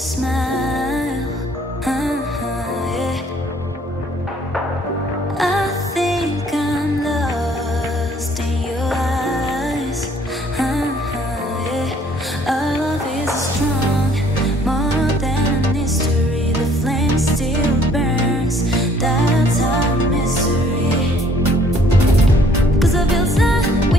smile.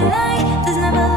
Like. There's never